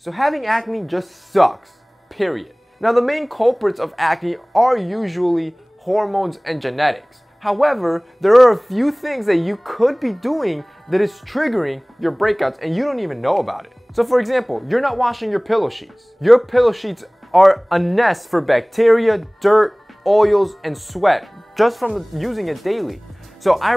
So having acne just sucks, period. Now the main culprits of acne are usually hormones and genetics. However, there are a few things that you could be doing that is triggering your breakouts and you don't even know about it. So for example, you're not washing your pillow sheets. Your pillow sheets are a nest for bacteria, dirt, oils, and sweat just from using it daily. So I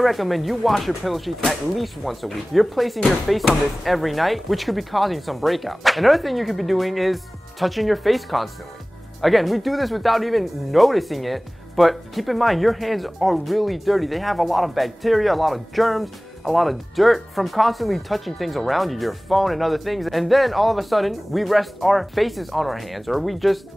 recommend you wash your pillow sheets at least once a week. You're placing your face on this every night, which could be causing some breakouts. Another thing you could be doing is touching your face constantly. Again, we do this without even noticing it, but keep in mind, your hands are really dirty. They have a lot of bacteria, a lot of germs, a lot of dirt from constantly touching things around you, your phone and other things. And then all of a sudden, we rest our faces on our hands or we just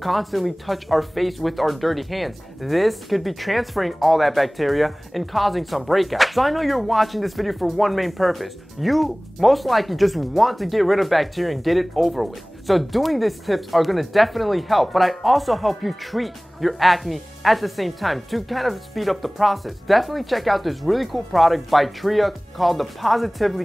constantly touch our face with our dirty hands. This could be transferring all that bacteria and causing some breakout. So I know you're watching this video for one main purpose. You most likely just want to get rid of bacteria and get it over with. So doing these tips are gonna definitely help, but I also help you treat your acne at the same time to kind of speed up the process. Definitely check out this really cool product by Tria called the Positively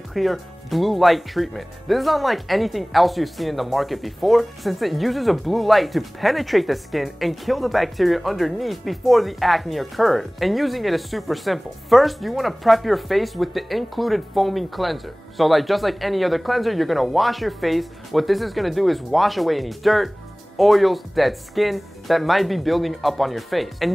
Clear blue light treatment. This is unlike anything else you've seen in the market before since it uses a blue light to penetrate the skin and kill the bacteria underneath before the acne occurs. And using it is super simple. First, you want to prep your face with the included foaming cleanser. So like just like any other cleanser, you're going to wash your face. What this is going to do is wash away any dirt, oils, dead skin that might be building up on your face. And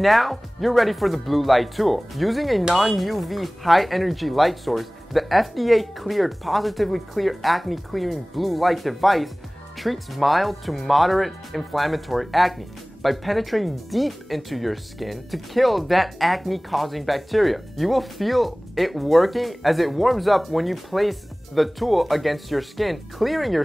now you're ready for the blue light tool. Using a non-UV high energy light source, the FDA cleared positively clear acne clearing blue light device treats mild to moderate inflammatory acne by penetrating deep into your skin to kill that acne causing bacteria. You will feel it working as it warms up when you place the tool against your skin, clearing your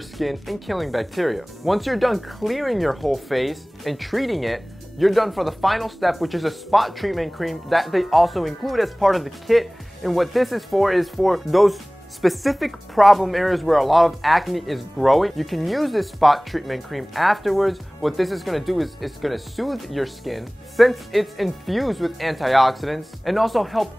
skin and killing bacteria. Once you're done clearing your whole face and treating it, you're done for the final step, which is a spot treatment cream that they also include as part of the kit. And what this is for is for those specific problem areas where a lot of acne is growing, you can use this spot treatment cream afterwards. What this is gonna do is it's gonna soothe your skin since it's infused with antioxidants and also help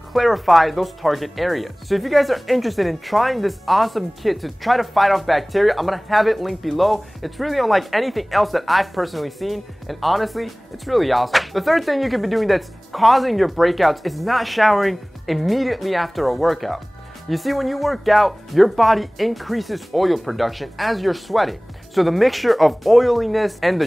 clarify those target areas. So if you guys are interested in trying this awesome kit to try to fight off bacteria, I'm gonna have it linked below. It's really unlike anything else that I've personally seen and honestly, it's really awesome. The third thing you could be doing that's causing your breakouts is not showering immediately after a workout. You see, when you work out, your body increases oil production as you're sweating. So the mixture of oiliness and the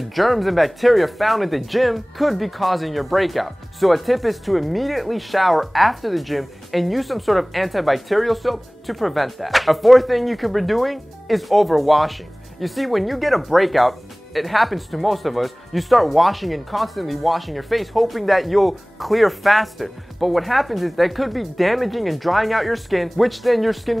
germs and bacteria found at the gym could be causing your breakout. So a tip is to immediately shower after the gym and use some sort of antibacterial soap to prevent that. A fourth thing you could be doing is overwashing. You see, when you get a breakout, it happens to most of us, you start washing and constantly washing your face, hoping that you'll clear faster. But what happens is that could be damaging and drying out your skin, which then your skin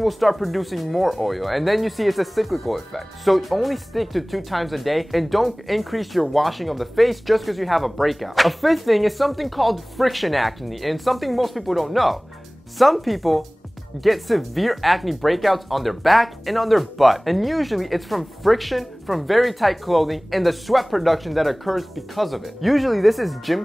will start producing more oil. And then you see it's a cyclical effect. So only stick to two times a day and don't increase your washing of the face just because you have a breakout. A fifth thing is something called friction acne and something most people don't know. Some people get severe acne breakouts on their back and on their butt. And usually it's from friction from very tight clothing and the sweat production that occurs because of it. Usually this is gym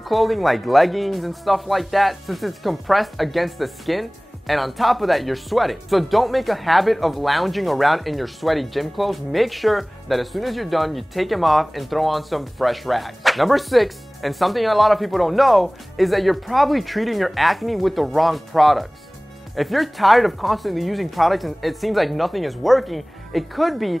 clothing like leggings and stuff like that since it's compressed against the skin and on top of that, you're sweating. So don't make a habit of lounging around in your sweaty gym clothes. Make sure that as soon as you're done, you take them off and throw on some fresh rags. Number six, and something a lot of people don't know, is that you're probably treating your acne with the wrong products. If you're tired of constantly using products and it seems like nothing is working, it could be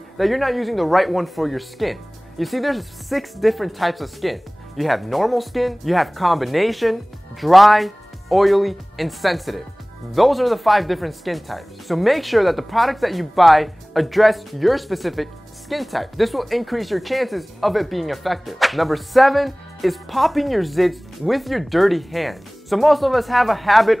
that you're not using the right one for your skin. You see, there's six different types of skin. You have normal skin, you have combination, dry, oily, and sensitive. Those are the five different skin types. So make sure that the products that you buy address your specific skin type. This will increase your chances of it being effective. Number seven is popping your zits with your dirty hands. So most of us have a habit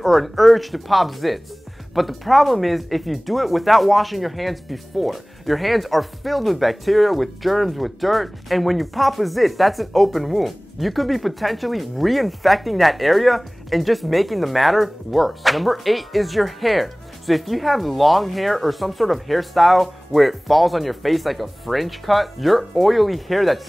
or an urge to pop zits. But the problem is if you do it without washing your hands before. Your hands are filled with bacteria, with germs, with dirt, and when you pop a zit, that's an open wound. You could be potentially reinfecting that area and just making the matter worse. Number eight is your hair. So if you have long hair or some sort of hairstyle where it falls on your face like a fringe cut, your oily hair that's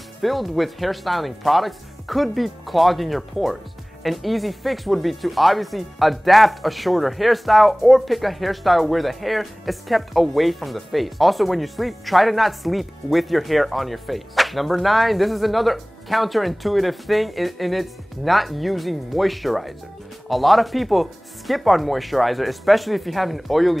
filled with hairstyling products could be clogging your pores. an easy fix would be to obviously adapt a shorter hairstyle or pick a hairstyle where the hair is kept away from the face. Also, when you sleep, try to not sleep with your hair on your face. Number nine, this is another counterintuitive thing and it's not using moisturizer. A lot of people skip on moisturizer, especially if you have an oily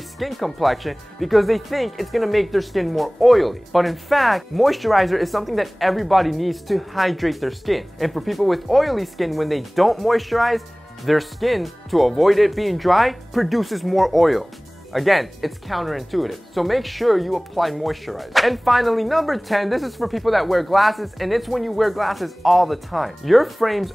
skin complexion, because they think it's gonna make their skin more oily. But in fact, moisturizer is something that everybody needs to hydrate their skin. And for people with oily skin, when they don't moisturize, their skin, to avoid it being dry, produces more oil. Again, it's counterintuitive, so make sure you apply moisturizer. And finally, number 10, this is for people that wear glasses, and it's when you wear glasses all the time. Your frames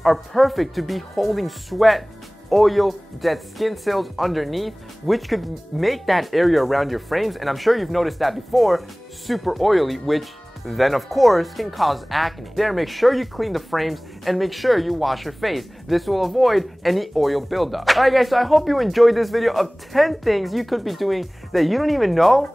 are perfect to be holding sweat, oil, dead skin cells underneath, which could make that area around your frames, and I'm sure you've noticed that before, super oily, which then of course can cause acne. There, make sure you clean the frames and make sure you wash your face. This will avoid any oil buildup. Alright guys, so I hope you enjoyed this video of 10 things you could be doing that you don't even know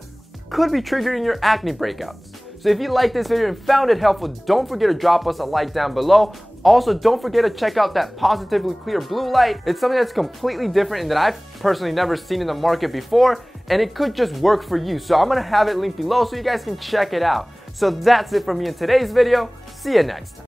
could be triggering your acne breakouts. So if you liked this video and found it helpful, don't forget to drop us a like down below. Also, don't forget to check out that Positively Clear Blue Light. It's something that's completely different and that I've personally never seen in the market before, and it could just work for you. So I'm gonna have it linked below so you guys can check it out. So that's it for me in today's video. See you next time.